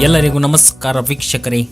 ಎಲ್ಲರಿಗೂ ನಮಸ್ಕಾರ ವೀಕ್ಷಕರೇ.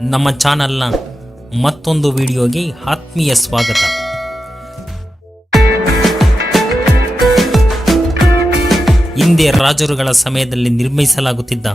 ನಮ್ಮ ಚಾನಲ್ನ ಮತ್ತೊಂದು ವಿಡಿಯೋಗೆ ಆತ್ಮೀಯ ಸ್ವಾಗತ. ಹಿಂದೆ ರಾಜರುಗಳ ಸಮಯದಲ್ಲಿ ನಿರ್ಮಿಸಲಾಗುತ್ತಿದ್ದ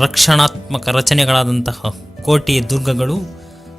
ರಕ್ಷಣಾತ್ಮಕ ರಚನೆಗಳಾದಂತಹ ಕೋಟೆಯ ದುರ್ಗಗಳು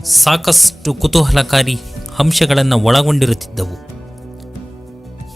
ಸಾಕಷ್ಟು ಕುತೂಹಲಕಾರಿ ಅಂಶಗಳನ್ನು ಒಳಗೊಂಡಿರುತ್ತಿದ್ದವು.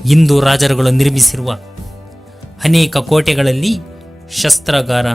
ಇಂದು ರಾಜರುಗಳು ನಿರ್ಮಿಸಿರುವ ಅನೇಕ ಕೋಟೆಗಳಲ್ಲಿ ಶಸ್ತ್ರಾಗಾರ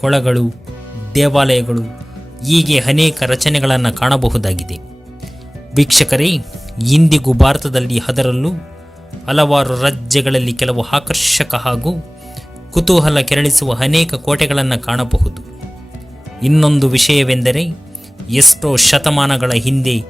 ಕೊಳಗಳು, ದೇವಾಲಯಗಳು, ಹೀಗೆ ಅನೇಕ ರಚನೆಗಳನ್ನು ಕಾಣಬಹುದಾಗಿದೆ. ವೀಕ್ಷಕರೇ, ಇಂದಿಗೂ ಭಾರತದಲ್ಲಿ ಅದರಲ್ಲೂ ಹಲವಾರು ರಾಜ್ಯಗಳಲ್ಲಿ ಕೆಲವು ಆಕರ್ಷಕ ಹಾಗೂ ಕುತೂಹಲ ಕೆರಳಿಸುವ ಅನೇಕ ಕೋಟೆಗಳನ್ನು ಕಾಣಬಹುದು. ಇನ್ನೊಂದು ವಿಷಯವೆಂದರೆ ಎಷ್ಟೋ ಶತಮಾನಗಳ ಹಿಂದೆ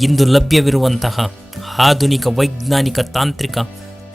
ಇಂದು ಲಭ್ಯವಿರುವಂತಹ ಆಧುನಿಕ ವೈಜ್ಞಾನಿಕ ತಾಂತ್ರಿಕ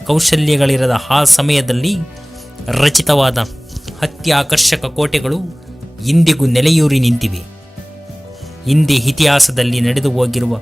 ಕೌಶಲ್ಯಗಳಿರದ ಆ ಸಮಯದಲ್ಲಿ ರಚಿತವಾದ ಅತ್ಯಾಕರ್ಷಕ ಕೋಟೆಗಳು ಇಂದಿಗೂ ನೆಲೆಯೂರಿ ನಿಂತಿವೆ. ಹಿಂದೆ ಇತಿಹಾಸದಲ್ಲಿ ನಡೆದು ಹೋಗಿರುವ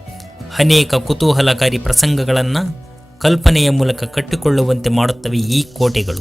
ಅನೇಕ ಕುತೂಹಲಕಾರಿ ಪ್ರಸಂಗಗಳನ್ನು ಕಲ್ಪನೆಯ ಮೂಲಕ ಕಟ್ಟಿಕೊಳ್ಳುವಂತೆ ಮಾಡುತ್ತವೆ ಈ ಕೋಟೆಗಳು.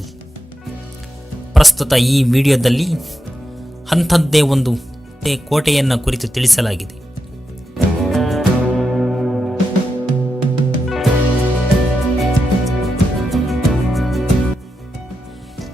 ಪ್ರಸ್ತುತ ಈ ವಿಡಿಯೋದಲ್ಲಿ ಅಂಥದ್ದೇ ಒಂದು ಕೋಟೆಯನ್ನು ಕುರಿತು ತಿಳಿಸಲಾಗಿದೆ.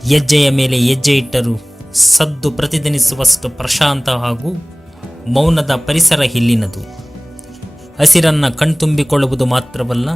ಹೆಜ್ಜೆಯ ಮೇಲೆ ಹೆಜ್ಜೆ ಇಟ್ಟರು ಸದ್ದು ಪ್ರತಿಧ್ವನಿಸುವಷ್ಟು ಪ್ರಶಾಂತ ಹಾಗೂ ಮೌನದ ಪರಿಸರ ಇಲ್ಲಿನದು. ಹಸಿರನ್ನು ಕಣ್ತುಂಬಿಕೊಳ್ಳುವುದು ಮಾತ್ರವಲ್ಲ,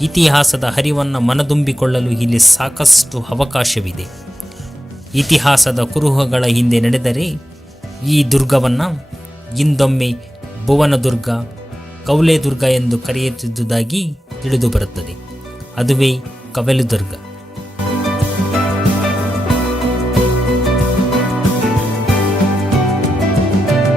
ಇತಿಹಾಸದ ಹರಿವನ್ನು ಮನದುಂಬಿಕೊಳ್ಳಲು ಇಲ್ಲಿ ಸಾಕಷ್ಟು ಅವಕಾಶವಿದೆ. ಇತಿಹಾಸದ ಕುರುಹಗಳ ಹಿಂದೆ ನಡೆದರೆ ಈ ದುರ್ಗವನ್ನು ಇಂದೊಮ್ಮೆ ಭುವನದುರ್ಗ, ಕೌಲೆದುರ್ಗ ಎಂದು ಕರೆಯುತ್ತಿದ್ದುದಾಗಿ ತಿಳಿದುಬರುತ್ತದೆ. ಅದುವೇ ಕವೆಲುದುರ್ಗ.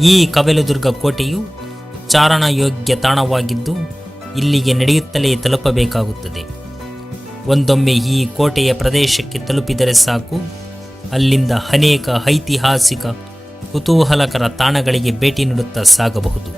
ಈ ಕವಲದುರ್ಗ ಕೋಟೆಯು ಚಾರಣಯೋಗ್ಯ ತಾಣವಾಗಿದ್ದು, ಇಲ್ಲಿಗೆ ನಡೆಯುತ್ತಲೇ ತಲುಪಬೇಕಾಗುತ್ತದೆ. ಒಂದೊಮ್ಮೆ ಈ ಕೋಟೆಯ ಪ್ರದೇಶಕ್ಕೆ ತಲುಪಿದರೆ ಸಾಕು. ಅಲ್ಲಿಂದ ಅನೇಕ ಐತಿಹಾಸಿಕ ಕುತೂಹಲಕರ ತಾಣಗಳಿಗೆ ಭೇಟಿ ನೀಡುತ್ತಾ ಸಾಗಬಹುದು.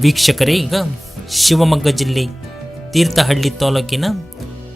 ವೀಕ್ಷಕರೇ, ಈಗ ಶಿವಮೊಗ್ಗ ಜಿಲ್ಲೆ ತೀರ್ಥಹಳ್ಳಿ ತಾಲೂಕಿನ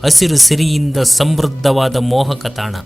ಹಸಿರು ಸಿರಿಯಿಂದ ಸಮೃದ್ಧವಾದ ಮೋಹಕ ತಾಣ.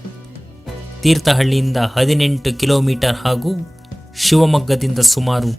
ತೀರ್ಥಹಳ್ಳಿಯಿಂದ ಹದಿನೆಂಟು ಕಿಲೋಮೀಟರ್ ಹಾಗೂ ಶಿವಮೊಗ್ಗದಿಂದ ಸುಮಾರು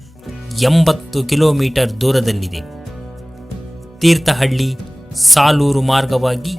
ಎಂಬತ್ತು ಕಿಲೋಮೀಟರ್ ದೂರದಲ್ಲಿದೆ. ತೀರ್ಥಹಳ್ಳಿ, ಸಾಲೂರು ಮಾರ್ಗವಾಗಿ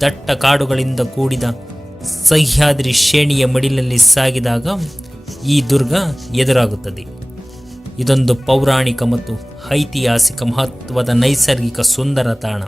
ದಟ್ಟ ಕಾಡುಗಳಿಂದ ಕೂಡಿದ ಸಹ್ಯಾದ್ರಿ ಶ್ರೇಣಿಯ ಮಡಿಲಲ್ಲಿ ಸಾಗಿದಾಗ ಈ ದುರ್ಗ ಎದುರಾಗುತ್ತದೆ. ಇದೊಂದು ಪೌರಾಣಿಕ ಮತ್ತು ಐತಿಹಾಸಿಕ ಮಹತ್ವದ ನೈಸರ್ಗಿಕ ಸುಂದರ ತಾಣ.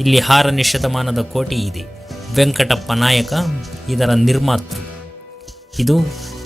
ಇಲ್ಲಿ ಆರನೇ ಶತಮಾನದ ಕೋಟೆ ಇದೆ ವೆಂಕಟಪ್ಪ ನಾಯಕ ಇದರ ನಿರ್ಮಾತೃ. ಇದು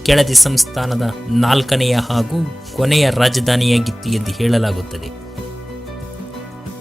ಕೆಳದಿ ಸಂಸ್ಥಾನದ ನಾಲ್ಕನೆಯ ಹಾಗೂ ಕೊನೆಯ ರಾಜಧಾನಿಯಾಗಿತ್ತು ಎಂದು ಹೇಳಲಾಗುತ್ತದೆ.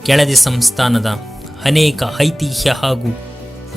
ಕೆಳದಿ ಸಂಸ್ಥಾನದ ಅನೇಕ ಐತಿಹ್ಯ ಹಾಗೂ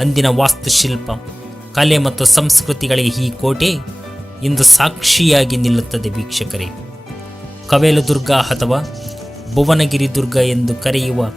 ಅಂದಿನ ವಾಸ್ತುಶಿಲ್ಪ, ಕಲೆ ಮತ್ತು ಸಂಸ್ಕೃತಿಗಳಿಗೆ ಈ ಕೋಟೆ ಇಂದು ಸಾಕ್ಷಿಯಾಗಿ ನಿಲ್ಲುತ್ತದೆ ವೀಕ್ಷಕರೇ. ಕವೇಲದುರ್ಗ ಅಥವಾ ಭುವನಗಿರಿ ದುರ್ಗ ಎಂದು ಕರೆಯುವ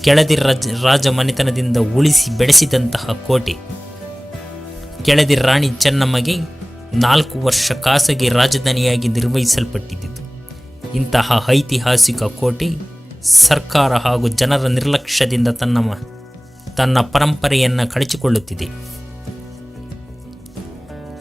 ಕೆಳದಿ ರಾಜ ಮನೆತನದಿಂದ ಉಳಿಸಿ ಬೆಳೆಸಿದಂತಹ ಕೋಟೆ. ಕೆಳದಿ ರಾಣಿ ಚೆನ್ನಮ್ಮಗೆ ನಾಲ್ಕು ವರ್ಷ ಖಾಸಗಿ ರಾಜಧಾನಿಯಾಗಿ ನಿರ್ವಹಿಸಲ್ಪಟ್ಟಿದ್ದು ಇಂತಹ ಐತಿಹಾಸಿಕ ಕೋಟೆ ಸರ್ಕಾರ ಹಾಗೂ ಜನರ ನಿರ್ಲಕ್ಷ್ಯದಿಂದ ತನ್ನ ತನ್ನ ಪರಂಪರೆಯನ್ನು ಕಳಚಿಕೊಳ್ಳುತ್ತಿದೆ.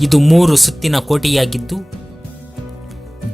ಇದು ಮೂರು ಸುತ್ತಿನ ಕೋಟೆಯಾಗಿದ್ದು,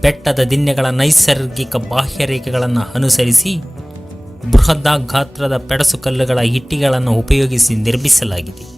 ಬೆಟ್ಟದ ದಿನ್ನೆಗಳ ನೈಸರ್ಗಿಕ ಬಾಹ್ಯರೇಖೆಗಳನ್ನು ಅನುಸರಿಸಿ ಬೃಹದಾಗಾತ್ರದ ಪೆಡಸು ಕಲ್ಲುಗಳ ಇಟ್ಟಿಗೆಗಳನ್ನು ಉಪಯೋಗಿಸಿ ನಿರ್ಮಿಸಲಾಗಿದೆ.